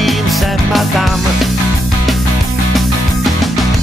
chodím sem a tam.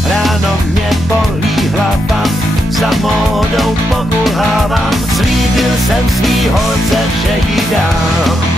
Ráno mě bolí hlava, za módou pokulhávám, slíbil jsem svý holce, že jí dám.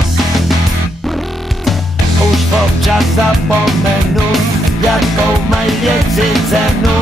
Už občas zapomenu, jakou mají věci cenu,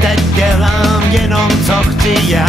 teď dělám jenom co chci já.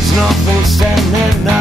Znovu se nenarodím,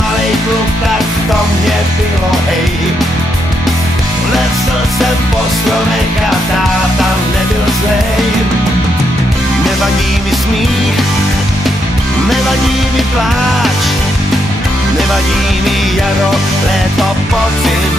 malý kluk, tak to mě bylo hej. Lesl jsem po stromech a táta nebyl zlej. Nevadí mi smích, nevadí mi pláč, nevadí mi jaro, léto, podzim,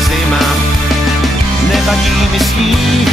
zima. Nevadí mi sníh,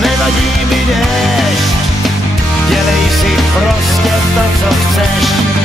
nevadí mi déšť, dělej si prostě to, co chceš.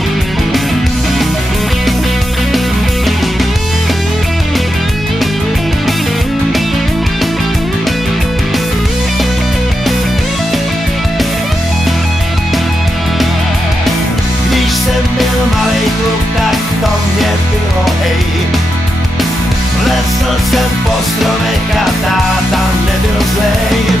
Jsem po stromech a táta nebyl zlej.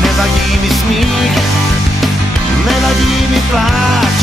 Nevadí mi smích, nevadí mi pláč,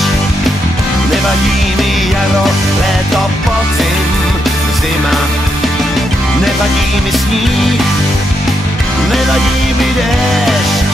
nevadí mi jaro, léto, podzim, zima. Nevadí mi sníh, nevadí mi déšť,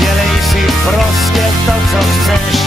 dělej si prostě to, co chceš.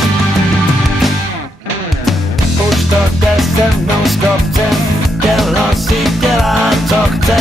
Už to jde se mnou s kopcem, tělo si dělá, co chce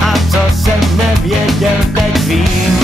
a co jsem nevěděl, teď vím.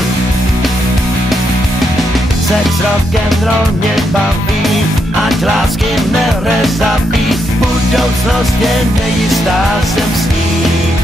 Sex rock'n'roll mě baví, ať lásky nerezabí, budoucnost je nejistá, jsem s ní.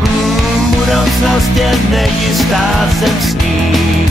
Mm, budoucnost je nejistá, jsem s ní.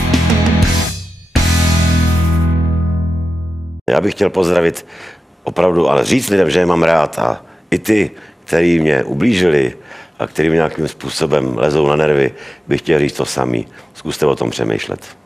Já bych chtěl pozdravit opravdu, ale říct lidem, že je mám rád a i ty, který mě ublížili a který mi nějakým způsobem lezou na nervy, bych chtěl říct to samý. Zkuste o tom přemýšlet.